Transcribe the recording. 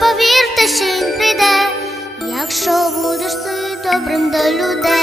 повірте, що він прийде, якщо будеш ти добрим до людей.